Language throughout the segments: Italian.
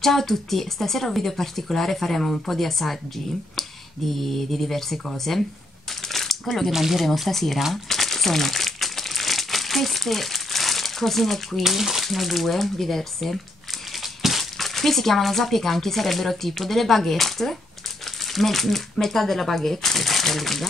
Ciao a tutti, stasera un video particolare faremo un po' di assaggi di, di diverse cose. Quello che mangeremo stasera sono queste cosine qui, sono due diverse. Qui si chiamano zapiecanchi, sarebbero tipo delle baguette, me, metà della baguette, questa è lunga,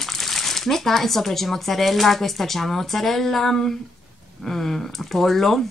metà e sopra c'è mozzarella, questa c'è mozzarella, mm, pollo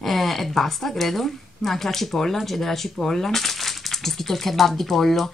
eh, e basta credo anche la cipolla, c'è della cipolla. C'è scritto il kebab di pollo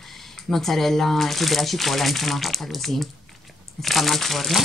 mozzarella c'è della cipolla insomma fatta così. Si fanno al forno.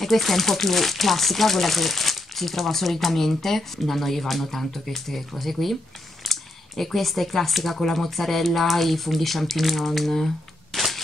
E questa è un po' più classica quella che si trova solitamente. Noi gli vanno tanto queste cose qui. E questa è classica con la mozzarella i funghi champignon.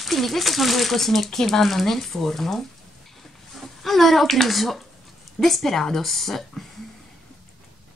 Quindi queste sono due cosine che vanno nel forno. Allora ho preso Desperados.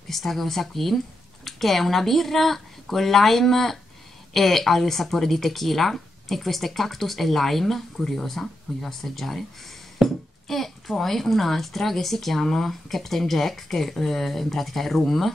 Questa cosa qui che è una birra con lime e ha il sapore di tequila. E questa è cactus e lime curiosa voglio assaggiare. E poi un'altra che si chiama Captain Jack che eh, in pratica è rum.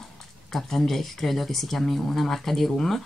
Captain Jack credo che si chiami una marca di rum.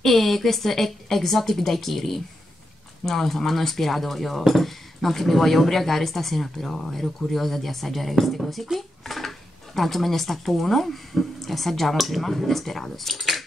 E questo è Exotic Daiquiri. Non lo so, mi hanno ispirato io non che mi voglio ubriacare stasera però ero curiosa di assaggiare queste cose qui tanto me ne stappo uno che assaggiamo prima Desperados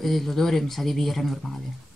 eh, l'odore mi sa di birra normale.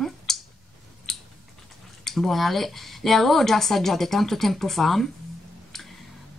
Mm. buona le, le, avevo già assaggiate tanto tempo fa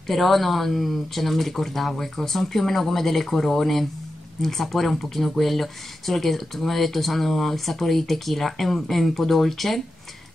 però non, cioè non mi ricordavo ecco sono più o meno come delle corone il sapore è un pochino quello, solo che come ho detto sono il sapore di tequila, è un, è un po' dolce,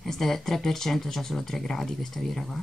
questo è 3%, c'ha solo 3 gradi questa birra qua,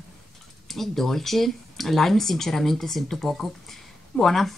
è dolce, lime sinceramente sento poco, buona,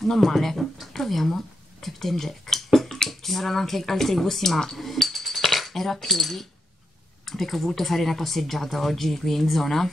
non male, proviamo Captain Jack, ce n'erano anche altri gusti ma ero a piedi perché ho voluto fare una passeggiata oggi qui in zona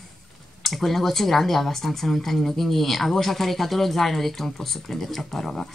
e quel negozio grande è abbastanza lontanino quindi avevo già caricato lo zaino e ho detto non posso prendere troppa roba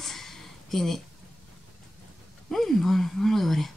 quindi mm, buono, buon odore.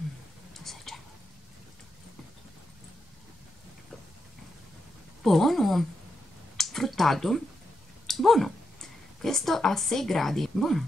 Mm, assaggiamo buono fruttato buono. Questo a 6 gradi buono.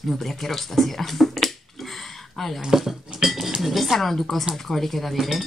Mi ubriacherò stasera. Allora queste erano due cose alcoliche da bere.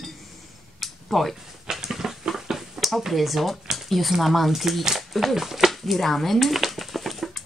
Poi ho preso io sono amante di, di ramen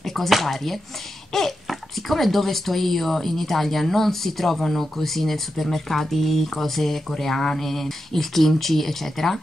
e cose varie. E siccome dove sto io in Italia non si trovano così nei supermercati cose coreane, il kimchi eccetera,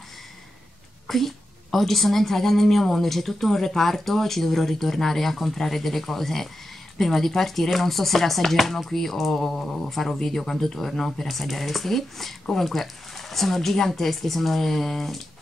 qui oggi sono entrata nel mio mondo, c'è tutto un reparto ci dovrò ritornare a comprare delle cose prima di partire, non so se le assaggeremo qui o farò video quando torno per assaggiare questi qui, comunque sono giganteschi, sono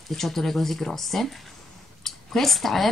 le ciotole così grosse questa è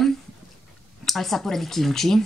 al sapore di kimchi.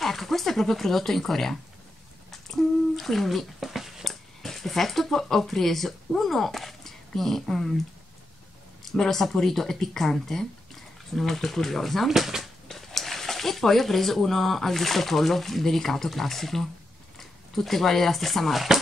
Ecco questo è proprio prodotto in Corea. Mm, quindi perfetto poi ho preso uno quindi um, bello saporito e piccante. Sono molto curiosa. E poi ho preso uno al gusto pollo delicato classico. Tutte uguali della stessa marca.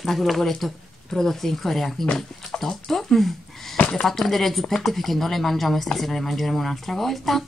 Da quello che ho letto prodotti in Corea quindi top vi ho fatto vedere le zuppette perché non le mangiamo stasera le mangeremo un'altra volta.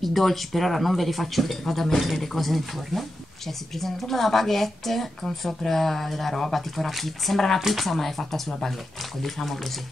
I dolci per ora non ve li faccio perché vado a mettere le cose nel forno. Cioè si presenta come una baguette con sopra della roba tipo una pizza. Sembra una pizza ma è fatta sulla baguette ecco diciamo così.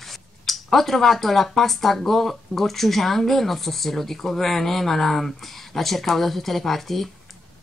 Ho trovato la pasta go, gochujang non so se lo dico bene ma la, la cercavo da tutte le parti.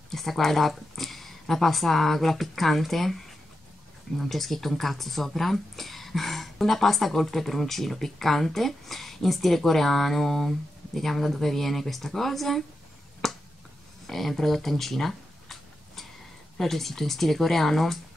Questa qua è la, la pasta quella piccante. Non c'è scritto un cazzo sopra una pasta col peperoncino piccante in stile coreano. Vediamo da dove viene questa cosa. È prodotta in Cina. Però c'è scritto in stile coreano.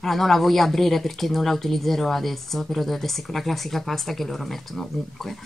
Allora non la voglio aprire perché non la utilizzerò adesso però dovrebbe essere quella classica pasta che loro mettono ovunque.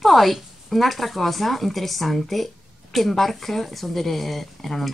Poi un'altra cosa interessante Pembark sono delle erano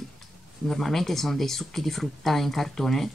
normalmente sono dei succhi di frutta in cartone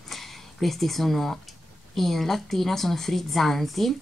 questi sono in lattina sono frizzanti.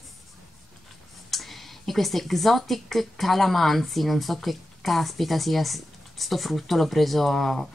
E questo è exotic calamansi. Non so che caspita sia sto frutto l'ho preso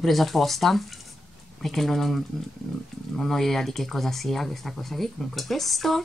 preso apposta perché non non ho idea di che cosa sia questa cosa qui. Comunque questo.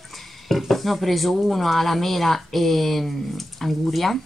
Ne ho preso uno alla mela e um, anguria.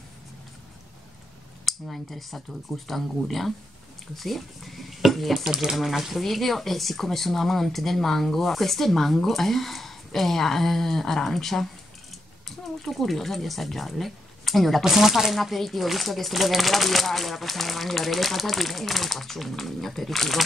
Mi ha interessato il gusto anguria così li assaggeremo in un altro video. E siccome sono amante del mango questo è mango eh, è eh, arancia. Sono molto curiosa di assaggiarle e nulla possiamo fare un aperitivo visto che sto bevendo la birra allora possiamo mangiare le patatine e non faccio un aperitivo.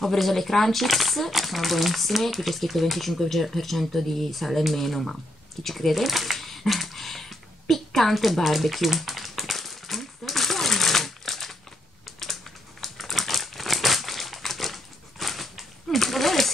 Ho preso le crunchips sono buonissime qui c'è scritto 25% di sale in meno ma chi ci crede? Piccante barbecue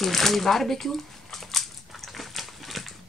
un po' di barbecue.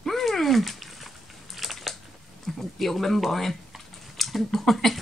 Mmm! Oddio, come buone. È buone.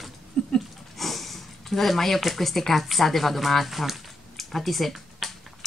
Scusate, ma io per queste cazzate vado matta. Infatti se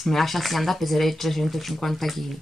mi lasciassi andare peserei 350 kg.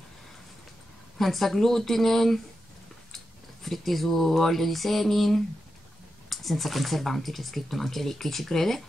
Senza glutine, fritti su olio di semi, senza conservanti, c'è scritto ma anche lì chi ci crede.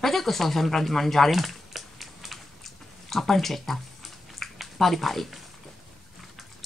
Sapete cosa sembra di mangiare? a pancetta. Pari pari.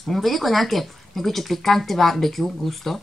Non vi dico neanche che qui c'è piccante barbecue gusto?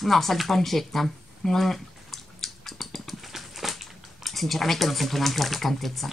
No sa di pancetta. Non... sinceramente non sento neanche la piccantezza.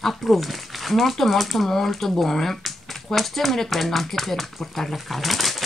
Approvo molto molto molto buone. Queste me le prendo anche per portarle a casa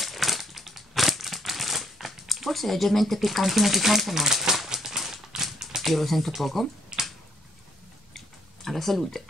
forse leggermente piccante non si sente ma io lo sento poco. Alla salute.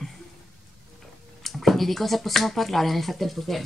Quindi di cosa possiamo parlare nel frattempo che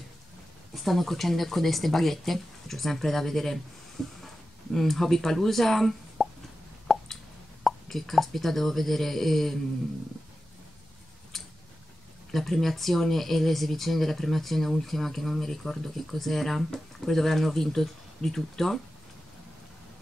stanno cuocendo codeste baguette? C'ho sempre da vedere um, Hobby Palusa che caspita devo vedere ehm, la premiazione e l'esibizione della premiazione ultima che non mi ricordo che cos'era. Quello dove hanno vinto di tutto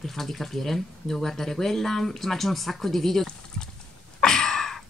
per farvi capire. Devo guardare quella. Insomma c'è un sacco di video. Ah.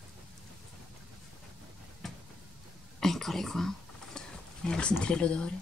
eccole qua. Andiamo a sentire l'odore.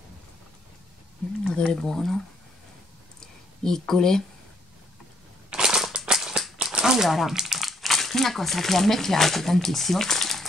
Mm, odore buono. Iccole. Allora una cosa che a me piace tantissimo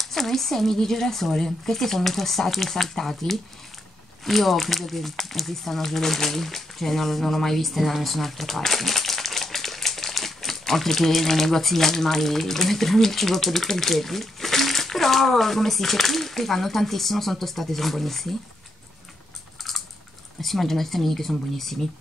sono i semi di girasole. Questi sono tossati e saltati io credo che esistano solo due cioè non, non l'ho mai viste da nessun'altra parte. Oltre che nei negozi di animali dove trovi il cibo per i criceti però come si dice qui, qui fanno tantissimo sono tostati sono buonissimi. E si mangiano i semini che sono buonissimi.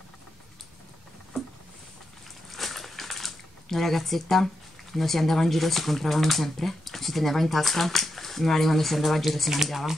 La ragazzetta quando si andava in giro si compravano sempre. Si teneva in tasca magari quando si andava a giro si mangiava.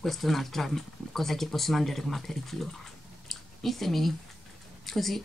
Questa è un'altra cosa che posso mangiare come aperitivo? I semini. Così.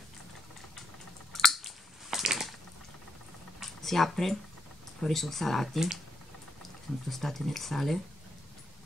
Si apre fuori sono salati sono tostati nel sale.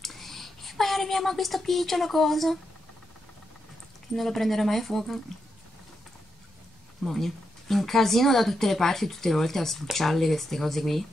E poi arriviamo a questo picciolo coso che non lo prenderò mai a fuoco. Buoni in casino da tutte le parti tutte le volte a sbucciarle queste cose qui.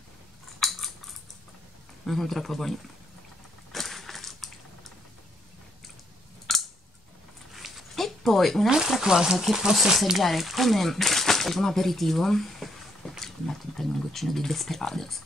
Non sono troppo buoni poi un'altra cosa che posso assaggiare come, come aperitivo un attimo prendo un goccino di Desperados.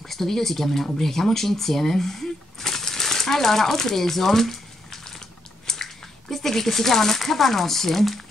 Questo video si chiama ubriachiamoci insieme. Allora ho preso queste qui che si chiamano capanose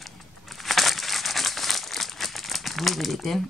voi vedete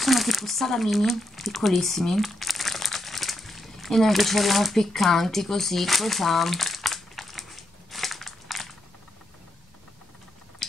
sono tipo salamini piccolissimi. E noi che ce li abbiamo piccanti così cosa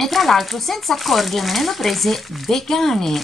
e tra l'altro senza accorgermene ne ho prese vegane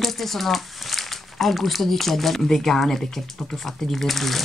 queste sono al gusto di cheddar vegane perché proprio fatte di verdure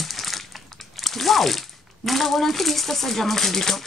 wow non l'avevo neanche visto assaggiamo subito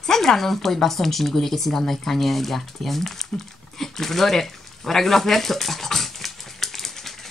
Sembrano un po' i bastoncini quelli che si danno ai cani e ai gatti, eh. L'odore, ora che l'ho aperto,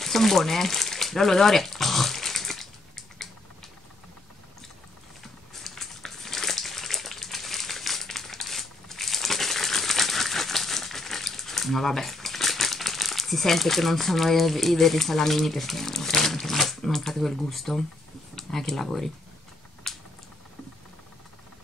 sono buone, eh. L'odore... Ma vabbè. si sente che non sono i, i veri salamini perché ovviamente mancate quel gusto eh, che lavori.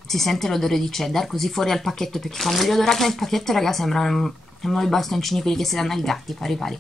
Si sente l'odore di cheddar così fuori al pacchetto perché quando li ho dorati nel pacchetto raga sembrano, sembrano i bastoncini quelli che si danno ai gatti pari pari.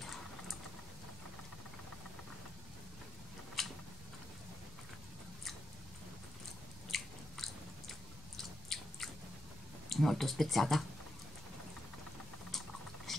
Molto speziata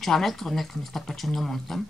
sinceramente non è che mi sta piacendo molto.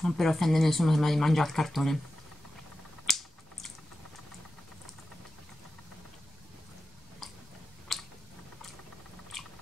Non per offendere nessuno ma di mangiare il cartone.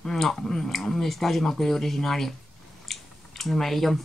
No, mm, mi dispiace ma quelli originali sono meglio.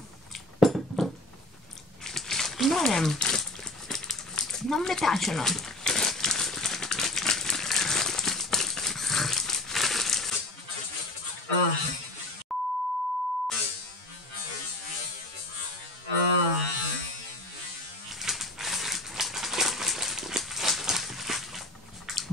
Non, non mi piacciono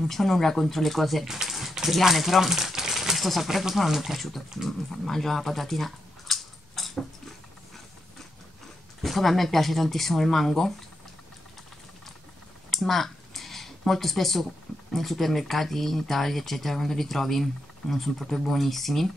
non c'ho nulla contro le cose vegane però questo sapore proprio non mi è piaciuto. Mangio la patatina. Come a me piace tantissimo il mango ma molto spesso nei supermercati in Italia eccetera quando li trovi non sono proprio buonissimi.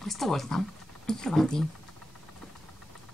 Questa volta li ho trovati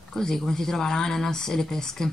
così come si trova l'ananas e le pesche.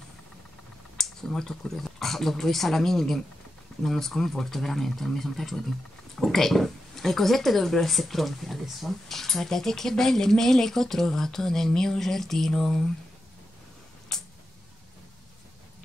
Sono molto curiosa. Dopo quei salamini che mi hanno sconvolto veramente, non mi sono piaciuti. Ok, le cosette dovrebbero essere pronte adesso. Guardate che belle mele che ho trovato nel mio giardino.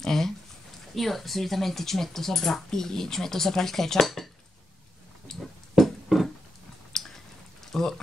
Eh? Io solitamente ci metto sopra, ci metto sopra il ketchup. Oh,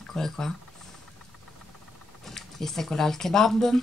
eccole qua. Questa è quella al kebab.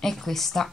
E questa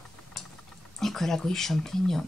eccola qui champignon.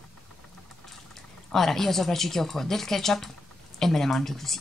Ora io sopra ci chiocco del ketchup e me le mangio così.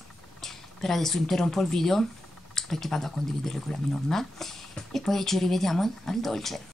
Per adesso interrompo il video perché vado a condividere con la mia nonna. E poi ci rivediamo al dolce